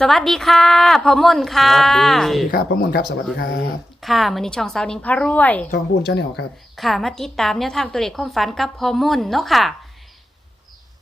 สวัสดีค่ะพ่อมนต์ค่ะสวัสดีสวัสดีครับพ่อมนต์ครับ สวัสดีครับค่ะมือนี้ช่องสาวนิ้งพระรวย ทองพูนเจ้าเหนียวครับ ค่ะมาติดตามแนวทางตัวเลขความฝันกับพ่อมนต์เนาะค่ะ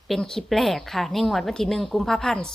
เป็นคลิปแรกค่ะ ในงวดวันที่หนึ่งกุมภาพันธ์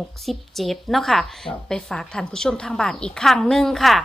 2567เนาะค่ะ ครับ ไปฝากท่านผู้ชมทางบ้านอีกครั้งหนึ่งค่ะ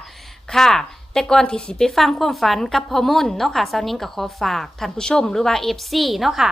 ค่ะ แต่ก่อนที่สิไปฟังความฝันกับพ่อมนต์เนาะค่ะสาวนิ้งก็ขอฝากท่านผู้ชมหรือว่า FC เนาะค่ะ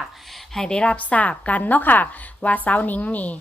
ให้ได้รับทราบกันเนาะค่ะ ว่าสาวนิ้งนี่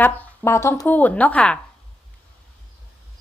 กับ บ่าวทองพูนเนาะค่ะ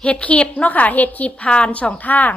เฮ็ดคลิปเนาะค่ะเฮ็ดคลิปผ่านช่องทาง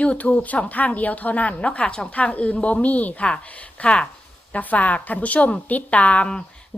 YouTube ช่องทางเดียวเท่านั้นเนาะค่ะช่องทางอื่นบ่มีค่ะค่ะก็ฝากท่านผู้ชมติดตาม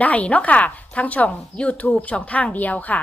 ได้เนาะค่ะทั้งช่อง YouTube ช่องทางเดียวค่ะ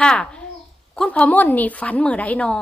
ค่ะ คุณพ่อม่นนี่ฝันมื้อใดนอ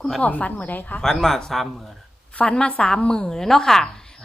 คุณพ่อฝันมื้อใดคะฝันมาสามมือนะฝันมาสามมื้อแล้วเนาะค่ะ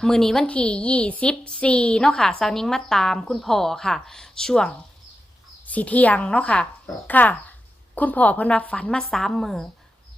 มือนี้วันที่ยี่สิบสี่เนาะค่ะสาวนิ้งมาตามคุณพ่อค่ะ ช่วงสีเที่ยงเนาะค่ะครับค่ะ คุณพ่อเพิ่นว่าฝันมาสามมือ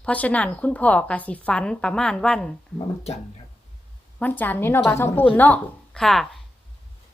เพราะฉะนั้นคุณพ่อก็สิฝันประมาณวันมันมันจันทร์ครับวันจันทร์นี่เนาะวับานจัทนทร์องพูนเนาะวันอาทิตย์ค่ะ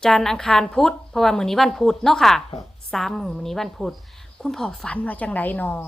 จันทร์อังคารพุธเพราะว่ามื้อนี้วันพุธเนาะค่ะครับสามมื้อมื้อนี้วันพุธคุณพ่อฝันว่าจังไดเนาะ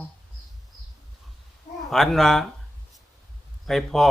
ฝันว่าไปพ่อ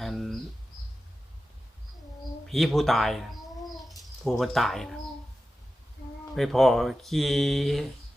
อันผีผู้ตายนะผู้มันตายนะไปพ่อขี่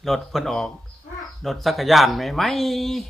รถเพิ่นออก รถจักรยานไหมไหม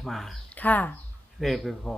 มาค่ะ ได้ไปพ่อ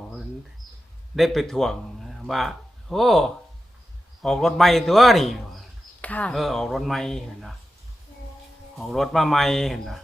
ได้ไปถ่วงว่าโอ้ออกรถใหม่ตัวนี่ค่ะ เออออกรถใหม่เห็นนะออกรถมาใหม่เห็นนะ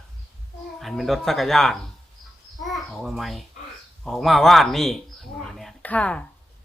อันเป็นรถจักรยานออกมาใหม่ออกมาว่านนี่เพิ่นมาเนี่ยค่ะ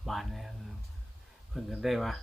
บ้านเนี่ยเพิ่นก็ได้ว่า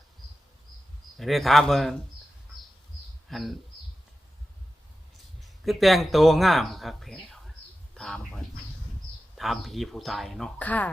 ได้ถามเพิ่นอันคือแต่งตัวงามครับแท้ถามเพิ่นถามผีผู้ตายเนาะค่ะ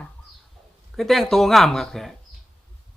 คือแต่งตัวงามครับแท้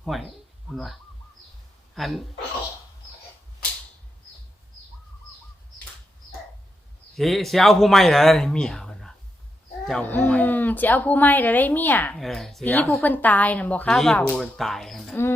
ห่วยเพิ่นว่าอันสิสิเอาผู้ใหม่แล้วได้เมียเพิ่นว่า เจ้าอืผู้ใหม่มสิเอาผู้ใหม่ได้ได้เมียเออสิผีเอาผู้เพิ่นตายนั่นบ่คะผีเว้าผู้ตายนั่นน่ะอื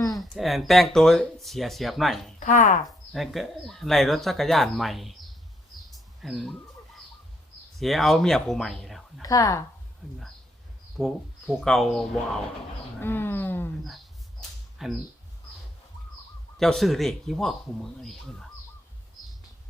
มเอ่อแต่งตัวเสียเสียบในค่ะแล้วก็ไล่รถจักรยานใหม่อันเสียเอาเมียผู้ใหม่แล้วนะค่ะผู้ผู้เก่าบ่เอาอืมอัน เจ้าซื้อเลขที่ว่าคู่มือนี่เพิ่นว่า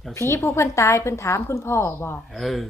เจ้าผีซื้อผู้เพิ่นตายเพิ่นถามคุณพ่อบอกเออ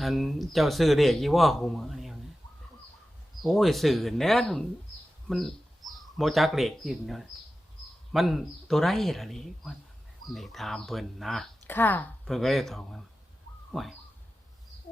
อันเจ้าซื้อเลขที่ว่าคู่มือนี่นะโอ้ยซื้อแน่มันบ่จักเลขที่นะมันตัวไรล่ะนี่มันนี่ถามเพิ่นนะค่ะ เพิ่นก็เลยตอบว่าโอ้ย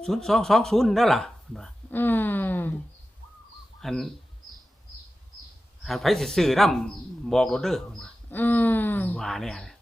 ศูนย์สองสองศูนย์นั่นล่ะเพิ่นว่าอืมอันอันไผสิซื้อนำบอกเราเด้อเพิ่นว่าอืมว่าเนี่ยนะ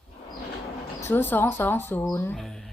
ศูนย์สองสองศูนย์เออ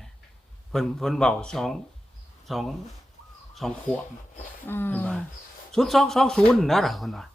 เพิ่นเพิ่นเว้าสอง สองสองขวบอืเพิ่นมว่าศูนย์สองสองศูนย์นั่นล่ะเพิ่นว่า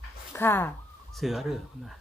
ค่ะ เสือเด้อเพิ่นว่า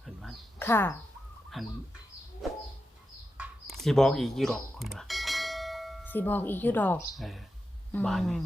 เพิ่นว่าค่ะ อันสิบอกอีกอยู่ดอกเพิ่นว่าสิบอกอีกอยู่ดอกเออ อืมบ้านนี่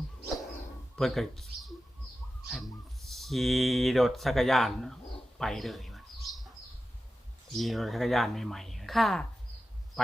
เพิ่นก็อันขี่รถจักรยานไปเลยมันขี่รถจักรยานใหม่ๆ ค่ะ ไป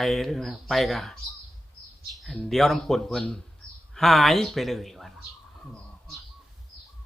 ไปกับ อันเดียวน้ำกลนเพิ่นหายไปเลยวัน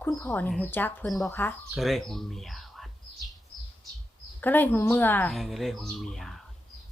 คุณพ่อนี่หูจักเพิ่นบ่คะก็เลยหุนเมียวันก็เลยหูเมื่อเออก็เลยหุนเมีย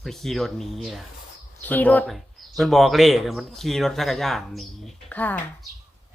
ไปขี่รถหนีนะขี่รถเพิ่นบอกเลยเพิ่นบอกเลขมันขี่รถจักรยานหนีค่ะ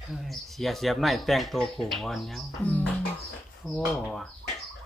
เอ้ยเสียเสียบในแต่งตัวกูวันยังอืมโอ้ว่ะ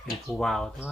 เป็นผู้บ่าวตัว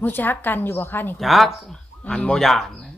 หูจักกันอยู่บ่คะนี่คุณจักพ่ออันโมยานนะ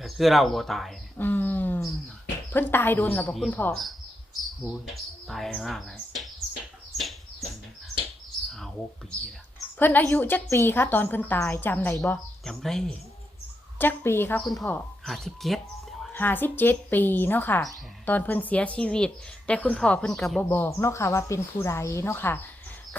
ก็คือเราโบตายอืมเพิ่นตายโดนแล้วบ่คุณพ่ออุ้ยตายมากเลยอาหกปีแล้วเพิ่นอายุจักปีคะตอนเพิ่นตายจำได้บ่จำได้จักปีคะคุณพ่อห้าสิบเจ็ดห้าสิบเจ็ดปีเนาะค่ะ ตอนเพิ่นเสียชีวิต แต่คุณพ่อเพิ่นกับบ่บอกเนาะค่ะ ว่าเป็นผู้ใดเนาะค่ะ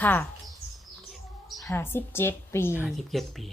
ค่ะห้าสิบเจ็ดปีห้าสิบเจ็ดปี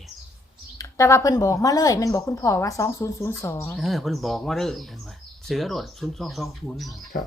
แต่ว่าเพิ่นบอกมาเลยแมันบอกคุณพ่อว่าสองศูนย์ศูนย์สองเออเพิ่นบอกมาเลยเห็นไหมเสือโดดศูนย์สองสองศูนย์ครับ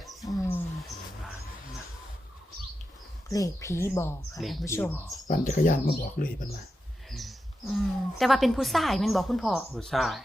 เลขผีบอกค่ะเลขท่านผู้ที่ชม บอกปั่นจักรยานมาบอกเลยเป็นว่าอืมแต่ว่าเป็นผู้ชายแมันบอกคุณพ่อผู้ชาย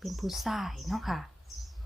เป็นผู้ชายเนาะค่ะ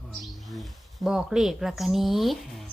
อืมนี่บอกเลขแล้วก็หนี้ อืม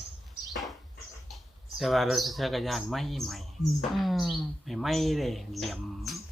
แต่ว่าเราจะใช้กระยานไม่ใหม่อืมอืมไม่ไหม่เลยเหลี่ยม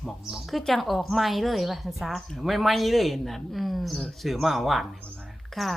หมองหมองคือจังออกใหม่เลยว่าสันซะไม่ไหม่เลยนั่นอืมเออซื้อมาว่านนี่คนนั้นค่ะ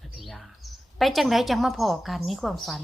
จักรยาน ไปจังไดจังมาพอกันนี่ความฝัน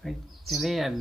ไอ้ทีนี้อัน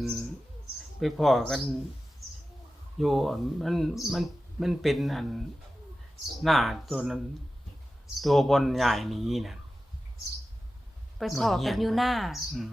ไปพอกันอยู่อันมันมันมันเป็นอันหน้าตัวนั้น ตัวบนใหญ่นี้น่ะไปพอกันอยู่หน้า อืม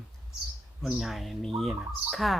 บนใหญ่นี้น่ะค่ะ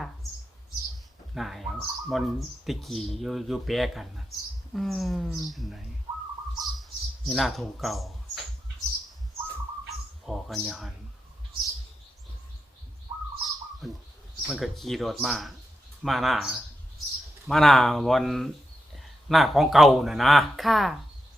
หน้าอย่างบนตะกี้อยู่อยู่แปะกันนะอืมอันไหนนี่หน้าทงเก่า พอกันอย่างนั้นมันมันก็ขี่รถมา มาหน้า มาหน้าบนหน้าของเก่าน่ะนะค่ะ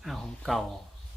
หน้าของเก่า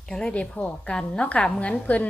ก็เลยได้พอกันเนาะค่ะ เหมือนเพิ่น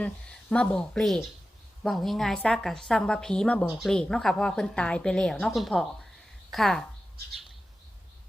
มาบอกเลข บอกง่ายๆซะกับซ้ำว่าผีมาบอกเลขเนาะค่ะเพราะว่าเพิ่นตายไปแล้วเนาะคุณพ่อค่ะ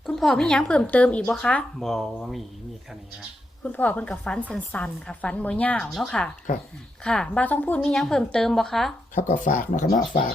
คุณพ่อมีหยังเพิ่มเติมอีกบ่คะบอว่ามีมีเท่านี้นะคุณพ่อเพิ่นกับฟันสันๆค่ะฟันบ่ยาวเนาะค่ะ ครับ ค่ะบ่าวต้องพูดมีหยังเพิ่มเติมบ่คะครับก็ฝากเนาะครับเนาะฝาก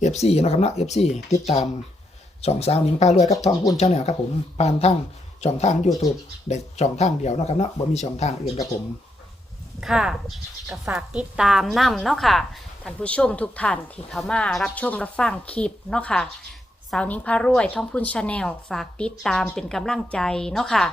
เอฟซีนาะครับเนาะเอฟซีติดตามช่องสาวหนิงพารวยกับทองพูนชาแนลครับผมผ่านทางช่องทางยูทูบได้ช่องทางเดียวเนาะครับเนาะบ่มีช่องทางอื่นครับผม ค่ะก็ฝากติดตามนํเนาะค่ะท่านผู้ชมทุกท่านที่เข้ามารับชมรับฟังคลิปเนาะค่ะสาวนิ้งพารวยท่องพุ่นชาแนลฝากติดตามเป็นกำลังใจเนาะค่ะ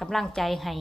กำลังใจให้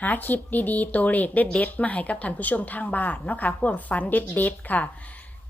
หาคลิปดีๆ ตัวเลขเด็ดๆ มาให้กับท่านผู้ชมทางบ้านเนาะค่ะความฝันเด็ดๆค่ะ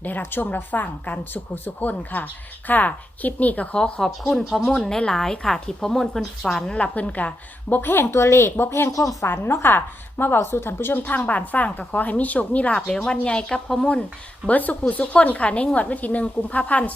ได้รับชมรับฟังกันสุขุสุขคนค่ะ ค่ะ คลิปนี้ก็ขอขอบคุณพ่อมุ่นหลายๆค่ะ ที่พ่อมุ่นเพิ่นฝันและเพิ่นกะบ่แพงตัวเลขบ่แพงความฝันเนาะค่ะ มาเบาสู่ท่านผู้ชมทางบ้านฟังก็ขอให้มีโชคมีลาภในวันใหญ่กับพ่อมุ่นเบิร์ดสุขุสุขคนค่ะ ในงวดวันที่หนึ่งกุมภาพันธ์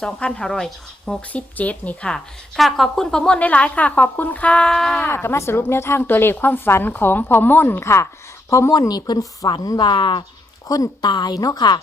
2567นี่ค่ะ ค่ะขอบคุณพ่อมุ่นหลายๆค่ะ ขอบคุณค่ะก็มาสรุปแนวทางตัวเลขความฝันของพ่อมุ่นค่ะพ่อมุ่นนี่เพิ่นฝันว่าคนตายเนาะค่ะ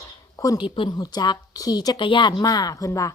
คนที่เพิ่นหูจัก ขี่จักรยานมาเพิ่นว่า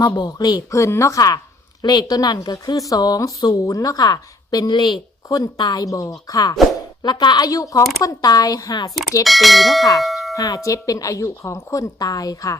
มาบอกเลขเพิ่นเนาะค่ะ เลขตัวนั้นก็คือสองศูนย์เนาะค่ะ เป็นเลขคนตายบอกค่ะราคาอายุของคนตายห้าสิบเจ็ดปีเนาะค่ะห้าเจ็ดเป็นอายุของคนตายค่ะ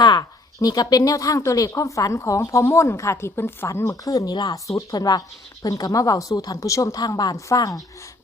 ค่ะ นี่ก็เป็นแนวทางตัวเลขความฝันของพอม่นค่ะ ที่เพิ่นฝันเมื่อคืนนี้ล่าสุดเพิ่นว่าเพิ่นก็มาเว้าสู่ท่านผู้ชมทางบ้านฟัง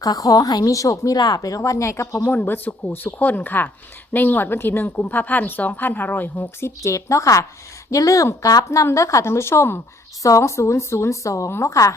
ก็ขอให้มีโชคมีลาภในรางวัลใหญ่กับพอม่นเบิร์ดสุขูสุขคนค่ะ ในงวดวันที่หนึ่งกุมภาพันธ์2567เจ็ดเนาะค่ะ อย่าลืมกราฟนำเด้อค่ะท่านผู้ชม2002เนาะค่ะ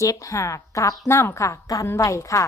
5775กราฟนำค่ะ กันไว้ค่ะ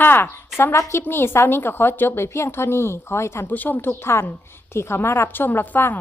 ค่ะสำหรับคลิปนี้สาวนิ้งก็ขอจบไปเพียงเท่านี้ ขอให้ท่านผู้ชมทุกท่าน ที่เข้ามารับชมรับฟัง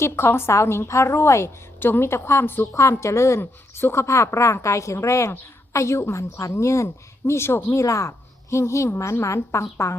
คลิปของสาวหนิงพารวย จงมีแต่ความสุขความเจริญ สุขภาพร่างกายแข็งแรง อายุมันขวัญยืน มีโชคมีลาบเฮ่งเฮ่งหมานหมานปังปัง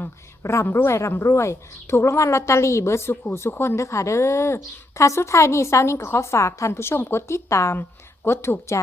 ร่ำรวยร่ำรวย ถูกรางวัลลอตเตอรี่เบิร์ดสุขูสุขคนเด้อค่ะเด้อค่ะสุดท้ายนี้สาวนิ้งก็ขอฝากท่านผู้ชมกดติดตาม กดถูกใจ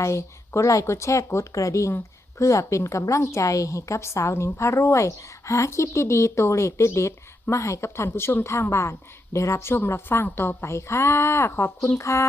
กดไลค์กดแชร์กดกระดิ่งเพื่อเป็นกำลังใจให้กับสาวหนิงพารวย หาคลิปดีๆ โตเลขเด็ดๆ มาให้กับท่านผู้ชมทางบ้าน ได้รับชมรับฟังต่อไปค่ะ ขอบคุณค่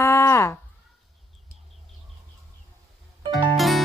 ะ